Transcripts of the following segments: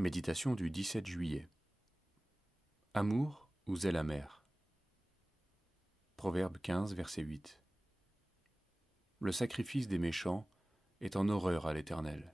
Méditation du 17 juillet. Amour ou zèle amer? Proverbe 15, verset 8. Le sacrifice des méchants est en horreur à l'Éternel,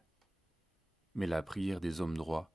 mais la prière des hommes droits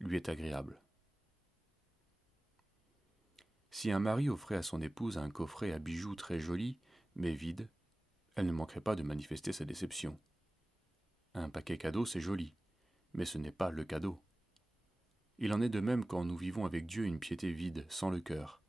lui est agréable. Si un mari offrait à son épouse un coffret à bijoux très joli, mais vide, elle ne manquerait pas de manifester sa déception. Un paquet cadeau, c'est joli, mais ce n'est pas le cadeau. Il en est de même quand nous vivons avec Dieu une piété vide, sans le cœur.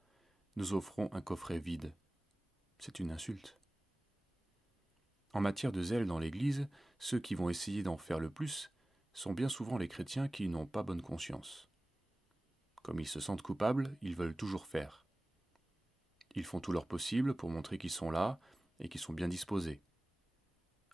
Nous offrons un coffret vide. C'est une insulte. En matière de zèle dans l'Église, ceux qui vont essayer d'en faire le plus sont bien souvent les chrétiens qui n'ont pas bonne conscience. Comme ils se sentent coupables, ils veulent toujours faire. Ils font tout leur possible pour montrer qu'ils sont là et qu'ils sont bien disposés.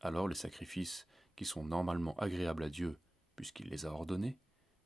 Alors les sacrifices, qui sont normalement agréables à Dieu, puisqu'il les a ordonnés,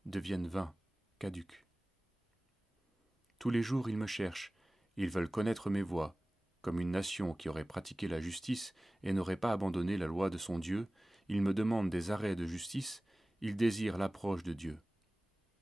deviennent vains Tous les jours ils me cherchent, ils veulent connaître mes voies, comme une nation qui aurait pratiqué la justice et n'aurait pas abandonné la loi de son Dieu, ils me demandent des arrêts de justice, ils désirent l'approche de Dieu.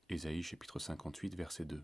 Ésaïe chapitre 58 verset 2.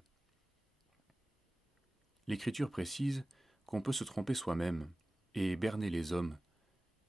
L'Écriture précise qu'on peut se tromper soi-même et berner les hommes,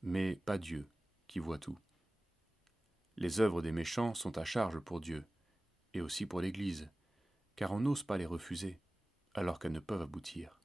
mais pas Dieu qui voit tout. Les œuvres des méchants sont à charge pour Dieu, et aussi pour l'Église, car on n'ose pas les refuser, alors qu'elles ne peuvent aboutir.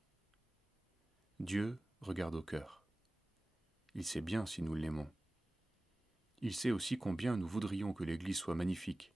Dieu regarde au cœur. Il sait bien si nous l'aimons. Il sait aussi combien nous voudrions que l'Église soit magnifique,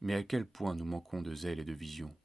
mais à quel point nous manquons de zèle et de vision.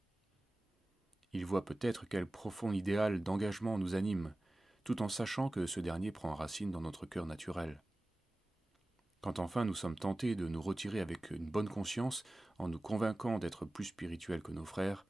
Il voit peut-être quel profond idéal d'engagement nous anime, tout en sachant que ce dernier prend racine dans notre cœur naturel. Quand enfin nous sommes tentés de nous retirer avec une bonne conscience en nous convainquant d'être plus spirituels que nos frères,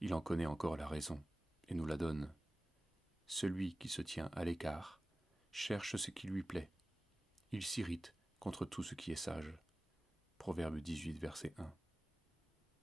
il en connaît encore la raison et nous la donne. Celui qui se tient à l'écart cherche ce qui lui plaît. Il s'irrite contre tout ce qui est sage. Proverbe 18, verset 1.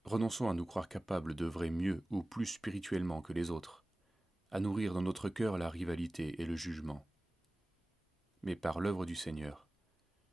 Renonçons à nous croire capables d'œuvrer mieux ou plus spirituellement que les autres, à nourrir dans notre cœur la rivalité et le jugement. Mais par l'œuvre du Seigneur,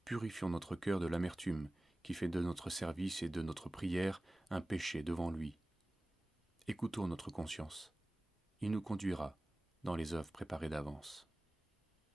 purifions notre cœur de l'amertume qui fait de notre service et de notre prière un péché devant lui. Écoutons notre conscience. Il nous conduira dans les œuvres préparées d'avance.